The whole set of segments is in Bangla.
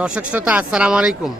দর্শক শ্রোতা আসসালামু আলাইকুম।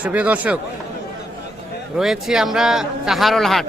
সুপ্রিয় দর্শক রয়েছি আমরা কাহারল হাট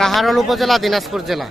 কাহারল উপজেলা দিনাজপুর জেলা।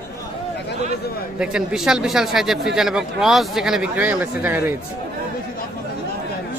দেখছেন বিশাল বিশাল সাইজের ফ্রিজান এবং ক্রস যেখানে বিক্রি হয় আমরা সে জায়গায় রয়েছি।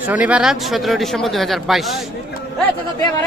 শনিবার রাত সতেরো ডিসেম্বর দুই হাজার বাইশ।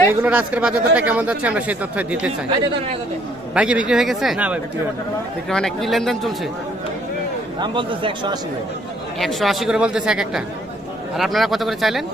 এইগুলোর আজকের বাজার দরটা কেমন যাচ্ছে আমরা সেই তথ্য দিতে চাই। ভাই কি বিক্রি হয়ে গেছে? না ভাই বিক্রি হয় না। কি লেনদেন চলছে? দাম বলতেছে একশো আশি একশো আশি করে বলতেছে এক একটা। আর আপনারা কত করে চাইলেন?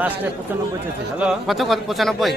লাস্টে পঁচানব্বই হ্যালো কত কত পঁচানব্বই?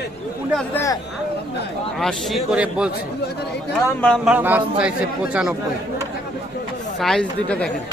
আশি করে বলছে। লাস্ট চাইছে পঁচানব্বই। সাইজ দুইটা দেখেন।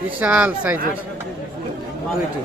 বিশাল সাইজের দুইটি।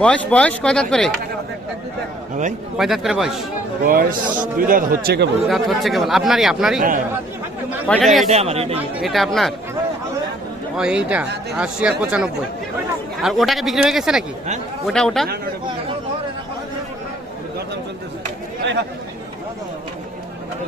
বয়স বয়স কয় দাঁত করে? ভাই। কয় দাঁত করে বয়স? বয়স দুই দাঁত হচ্ছে কেবল। দাঁত হচ্ছে কেবল। আপনারই আপনারই? হ্যাঁ। কয়টা এটা- আমার এটা আপনার? ও এইটা। আশি আর পঁচানব্বই। আর ওটাকে বিক্রি হয়ে গেছে নাকি? হ্যাঁ। ওটা ওটা?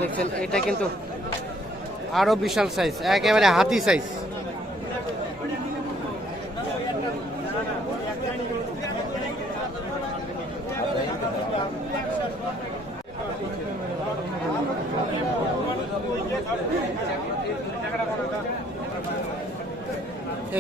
দেখছেন এটা কিন্তু আরও বিশাল সাইজ একেবারে হাতি সাইজ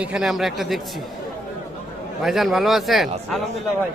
এইখানে আমরা একটা দেখছি। ভাইজান ভালো আছেন? আলহামদুলিল্লাহ ভাই।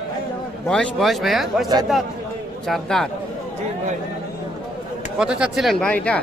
বয়স বয়স ভাইয়া? চার দাঁত। চার দাঁত। কত চাচ্ছিলেন ভাই এটা?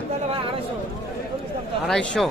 আড়াইশো।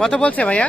কত বলছে ভাইয়া?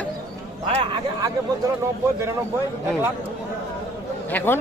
ভাই আগে আগে বলছিল নব্বই বিরানব্বই এক এখন?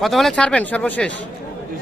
কত হলে ছাড়বেন সর্বশেষ পাঁচ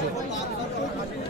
হাজার কম হলে ছাড়বো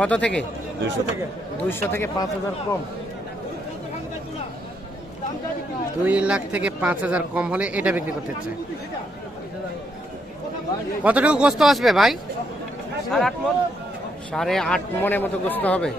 কত থেকে? দুশো থেকে। দুইশো থেকে পাঁচ হাজার কম। দুই লাখ থেকে পাঁচ হাজার কম হলে এটা বিক্রি করতে চাই কতটুকু গোস্ত আসবে ভাই? সাড়ে আট মন। সাড়ে আট মনের মতো গোস্ত হবে।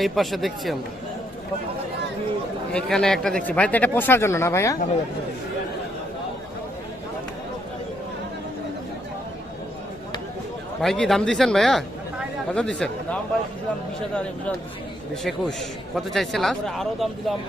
এই পাশে দেখছি আমরা। এখানে একটা দেখছি। ভাই তো এটা পোষার জন্য না ভাইয়া? ভাই কি দাম দিছেন ভাইয়া? কত দিছেন? দাম ভাই দিলাম বিশ হাজার একুশ হাজার। বিশ একুশ। কত চাইছে লাস্ট আরও দাম দিলাম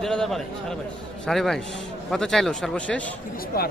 দেড় হাজার বাড়ে সাড়ে বাইশ। সাড়ে বাইশ। কত চাইলো সর্বশেষ? তিরিশ পার।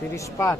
তিরিশ পার।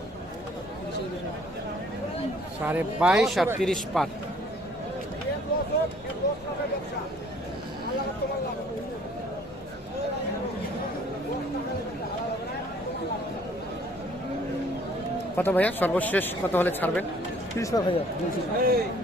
সাড়ে বাইশ আর তিরিশ পার। কত ভাইয়া? সর্বশেষ কত হলে ছাড়বেন? তিরিশ পার ভাইয়া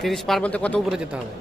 তিরিশ পার। বলতে কত উপরে যেতে হবে?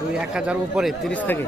দুই এক হাজার। উপরে তিরিশ থেকে।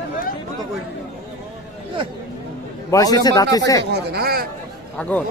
বয়স হয়েছে দাঁত হয়েছে? আগর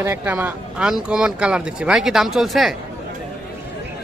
এখানে একটা আমার আনকমন কালার দেখছি। ভাই কি দাম চলছে?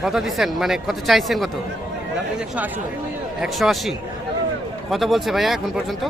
কত দিচ্ছেন? মানে কত চাইছেন কত? একশো আশি। কত বলছে ভাইয়া এখন পর্যন্ত?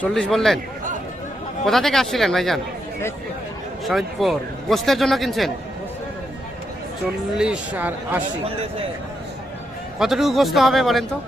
চল্লিশ বললেন। কোথা থেকে আসছিলেন ভাইজান? শহীদপুর গোস্তের জন্য কিনছেন? চল্লিশ আর আশি। কতটুকু গোস্ত হবে বলেন তো?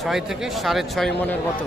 ছয় থেকে সাড়ে ছয় মনের মতো।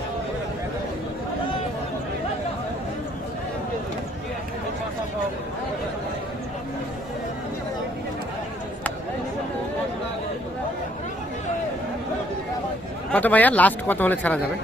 কত ভাইয়া? লাস্ট কত হলে ছাড়া যাবে?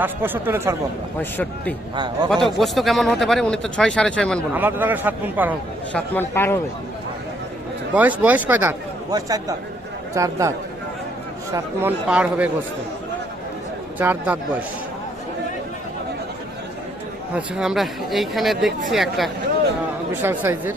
লাস্ট পঁয়ষট্টি ছাড়বো আমরা। পঁয়ষট্টি? হ্যাঁ কত? গোস্ত কেমন হতে পারে? উনি তো ছয় সাড়ে ছয় মন বলবেন আমার তো তাহলে সাত মন পার হবে। সাত মন পার হবে। আচ্ছা, বয়স বয়স কয় দাঁত? বয়স চার দাম চার দাঁত। সাত মন পার হবে গোস্ত। চার দাঁত বয়স। আচ্ছা আমরা এইখানে দেখছি একটা বিশাল সাইজের।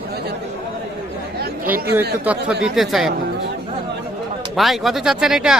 এইটিও একটু তথ্য দিতে চাই আপনাদের। ভাই কত চাচ্ছেন এটা?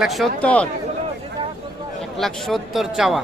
লাখ সত্তর। এক লাখ সত্তর চাওয়া।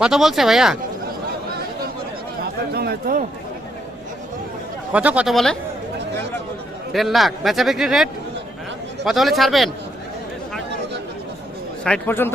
কত বলছে ভাইয়া? কত কত বলে? দেড় লাখ। বেচা বিক্রি রেট কত হলে ছাড়বেন? ষাট পর্যন্ত।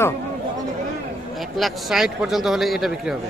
এক লাখ ষাট পর্যন্ত হলে এটা বিক্রি হবে।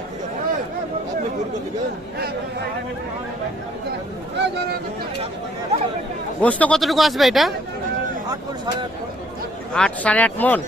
গোস্ত কতটুকু আসবে এটা? আট সাড়ে আট মন।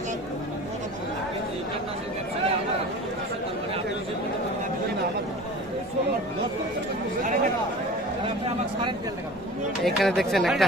এখানে দেখছেন একটা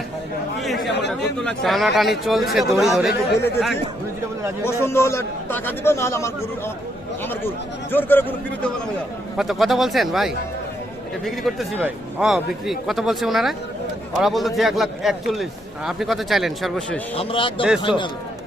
টানাটানি চলছে দড়ি ধরে। পছন্দ হলে টাকা দিবে না আমার গরু আমার গরু। জোর করে গরু কত কত বলছেন ভাই? বিক্রি করতেছি ভাই। ও বিক্রি। কত বলছে ওনারা? ওরা বলতেছে এক লাখ একচল্লিশ। আপনি কত চাইলেন সর্বশেষ? আমরা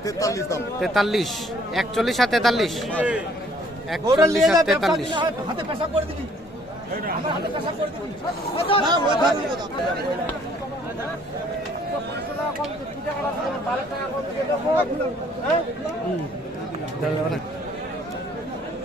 তেতাল্লিশ তেতাল্লিশ। একচল্লিশ আর তেতাল্লিশ? একচল্লিশ আর তেতাল্লিশ।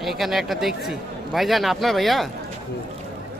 এইখানে একটা দেখছি। ভাইজান আপনার ভাইয়া?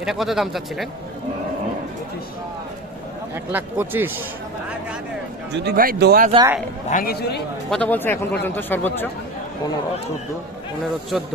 এটা কত দাম চাচ্ছিলেন? এক লাখ পঁচিশ। যদি ভাই দোয়া যায় ভাঙ্গি চুরি কত বলছে এখন পর্যন্ত সর্বোচ্চ? পনেরো চোদ্দ। পনেরো চোদ্দ।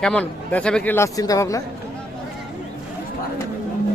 কেমন? বেচা বিক্রি লাস্ট চিন্তা ভাবনা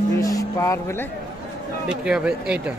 বিশ পার হলে বিক্রি হবে এইটা।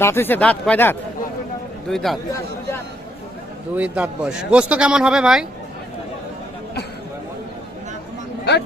দাঁত হয়েছে দাঁত, কয় দাঁত? দুই দাঁত। দুই দাঁত বয়স। গোস্ত কেমন হবে ভাই?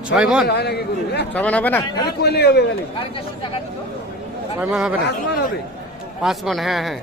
ছয় মন? ছয় মন হবে না? ছয় মন হবে না? পাঁচ মন হ্যাঁ হ্যাঁ।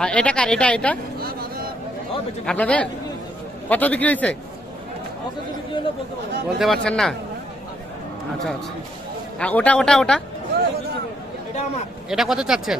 আর এটা কার? এটা এটা? আপনাদের? কত বিক্রি হয়েছে? বলতে পারছেন না? আচ্ছা আচ্ছা। আর ওটা ওটা ওটা? এটা কত চাচ্ছেন?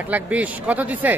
এক লাখ বিশ। কত দিছে?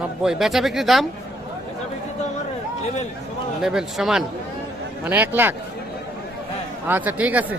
নব্বই। বেচা বিক্রির দাম? লেভেল সমান। মানে এক লাখ? আচ্ছা ঠিক আছে।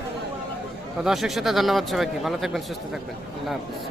তো দর্শক সাথে ধন্যবাদ সবাইকে। ভালো থাকবেন সুস্থ থাকবেন। আল্লাহ হাফিজ।